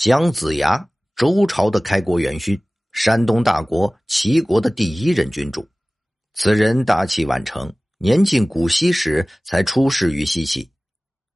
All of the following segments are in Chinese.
姜子牙，周朝的开国元勋，山东大国齐国的第一任君主。此人大器晚成，年近古稀时才出仕于西岐。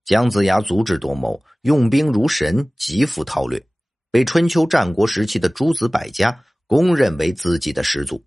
姜子牙足智多谋，用兵如神，极富韬略，被春秋战国时期的诸子百家公认为自己的始祖。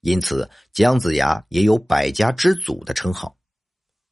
因此，姜子牙也有“百家之祖”的称号。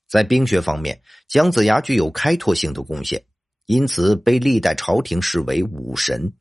在兵学方面，姜子牙具有开拓性的贡献，因此被历代朝廷视为武神，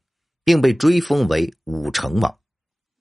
并被追封为武成王。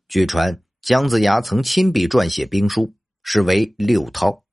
据传，姜子牙曾亲笔撰写兵书，是为六韬。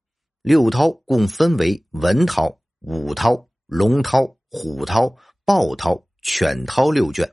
六韬共分为文韬、武韬、龙韬、虎韬、豹韬、犬韬六卷，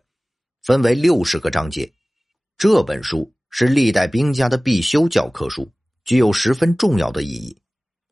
分为六十个章节。这本书。是历代兵家的必修教科书，具有十分重要的意义。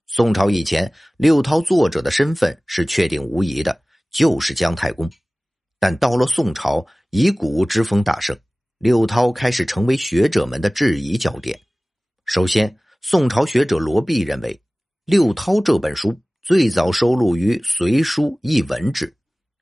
宋朝以前，六韬作者的身份是确定无疑的，就是姜太公。但到了宋朝，以古之风大盛，六韬开始成为学者们的质疑焦点。首先，宋朝学者罗弼认为，六韬这本书最早收录于《隋书艺文志》，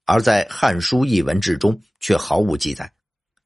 而在《汉书艺文志》中却毫无记载，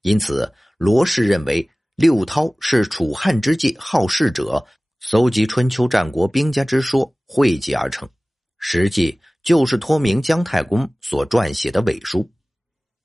因此罗氏认为。六韬是楚汉之际好事者搜集春秋战国兵家之说汇集而成，实际就是托名姜太公所撰写的伪书。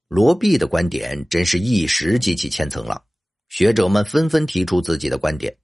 罗弼的观点真是一时激起千层浪，学者们纷纷提出自己的观点。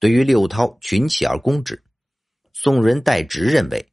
对于六韬群起而攻之，宋人戴植认为，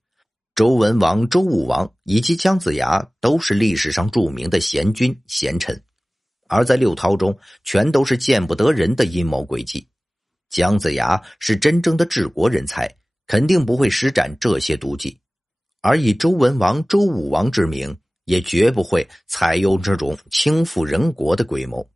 周文王、周武王以及姜子牙都是历史上著名的贤君贤臣。而在六韬中，全都是见不得人的阴谋诡计。姜子牙是真正的治国人才，肯定不会施展这些毒计；而以周文王、周武王之名，也绝不会采用这种倾覆人国的诡谋。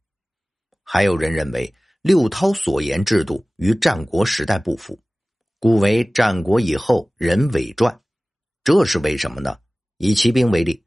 还有人认为，六韬所言制度与战国时代不符，故为战国以后人伪传。这是为什么呢？以骑兵为例，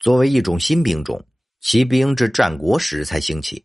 作为一种新兵种。骑兵至战国时才兴起，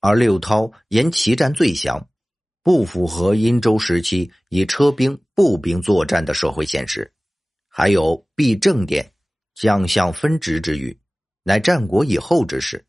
而六韬言骑战最强，不符合殷周时期以车兵、步兵作战的社会现实。还有避正殿，将相分职之语，乃战国以后之事。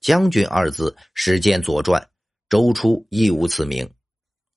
将军二字始见《左传》，周初亦无此名，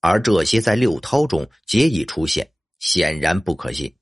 而这些在六韬中皆已出现，显然不可信。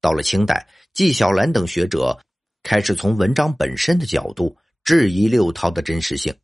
到了清代，纪晓岚等学者。开始从文章本身的角度质疑六韬的真实性。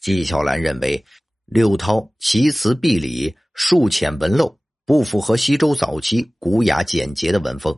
纪晓岚认为，六韬其词必理，数浅文陋，不符合西周早期古雅简洁的文风。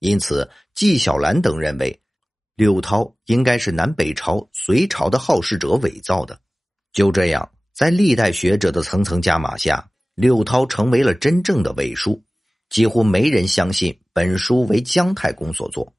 因此，纪晓岚等认为，六韬应该是南北朝、隋朝的好事者伪造的。就这样，在历代学者的层层加码下，六韬成为了真正的伪书，几乎没人相信本书为姜太公所作。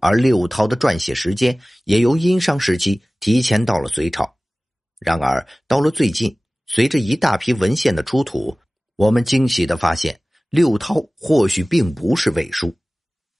而六韬的撰写时间也由殷商时期提前到了隋朝。然而，到了最近，随着一大批文献的出土，我们惊喜的发现，六韬或许并不是伪书。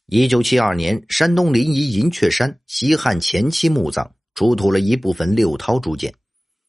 一九七二年，山东临沂银雀山西汉前期墓葬出土了一部分六韬竹简，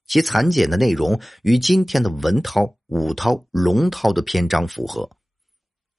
其残简的内容与今天的文韬、武韬、龙韬的篇章符合。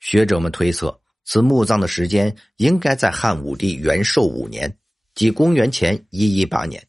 学者们推测。此墓葬的时间应该在汉武帝元寿五年，即公元前一一八年。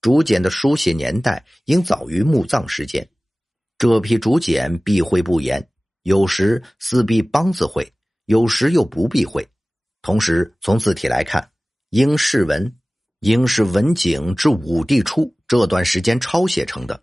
竹简的书写年代应早于墓葬时间。这批竹简避讳不严，有时似避梆字讳，有时又不避讳。同时，从字体来看，应是文，应是文景至武帝初这段时间抄写成的。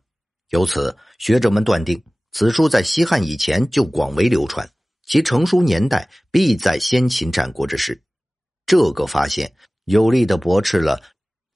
由此，学者们断定此书在西汉以前就广为流传。其成书年代必在先秦战国之时，这个发现有力的驳斥了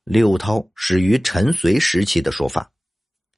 六韬始于陈隋时期的说法。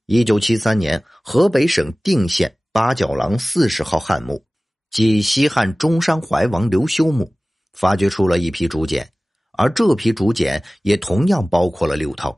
一九七三年，河北省定县八角廊四十号汉墓，即西汉中山怀王刘修墓，发掘出了一批竹简，而这批竹简也同样包括了六韬。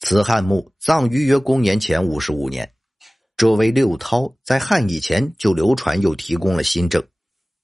此汉墓葬于约公元前五十五年。这位六韬在汉以前就流传，又提供了新证，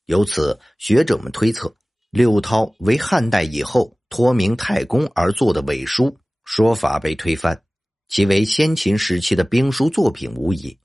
由此学者们推测，六韬为汉代以后托名太公而作的伪书说法被推翻，其为先秦时期的兵书作品无疑。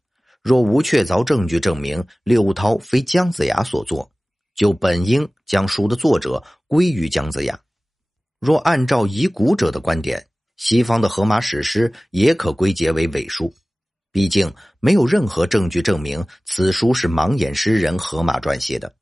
若无确凿证据证明六韬非姜子牙所作，就本应将书的作者归于姜子牙。若按照疑古者的观点，西方的荷马史诗也可归结为伪书。毕竟没有任何证据证明此书是盲眼诗人荷马撰写的。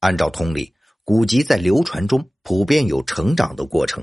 按照通理，古籍在流传中普遍有成长的过程，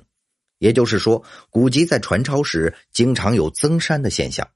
也就是说，古籍在传抄时经常有增删的现象。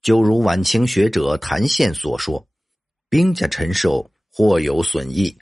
就如晚清学者谭宪所说：“兵家陈寿或有损益。”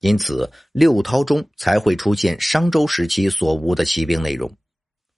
因此，六韬中才会出现商周时期所无的骑兵内容。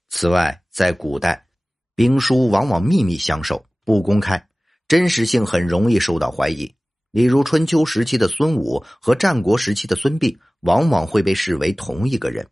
此外，在古代，兵书往往秘密相授。不公开，真实性很容易受到怀疑。例如，春秋时期的孙武和战国时期的孙膑，往往会被视为同一个人。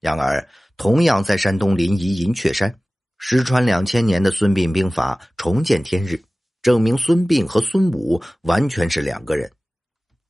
然而，同样在山东临沂银雀山，失传两千年的孙膑兵法重见天日，证明孙膑和孙武完全是两个人。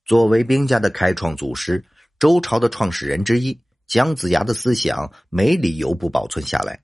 作为兵家的开创祖师，周朝的创始人之一，姜子牙的思想没理由不保存下来。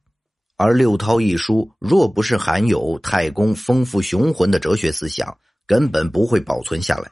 而六韬一书若不是含有太公丰富雄浑的哲学思想，根本不会保存下来。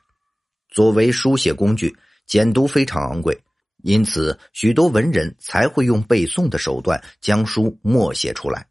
作为书写工具，简读非常昂贵，因此许多文人才会用背诵的手段将书默写出来。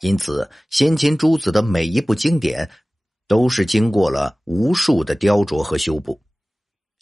因此，先秦诸子的每一部经典，都是经过了无数的雕琢和修补。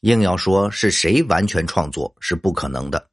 硬要说是谁完全创作，是不可能的。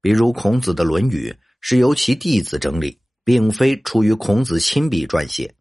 比如孔子的《论语》。是由其弟子整理，并非出于孔子亲笔撰写。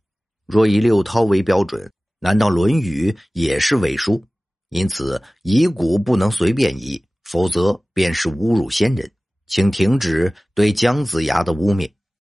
若以六韬为标准，难道《论语》也是伪书？因此，遗古不能随便移，否则便是侮辱先人。请停止对姜子牙的污蔑。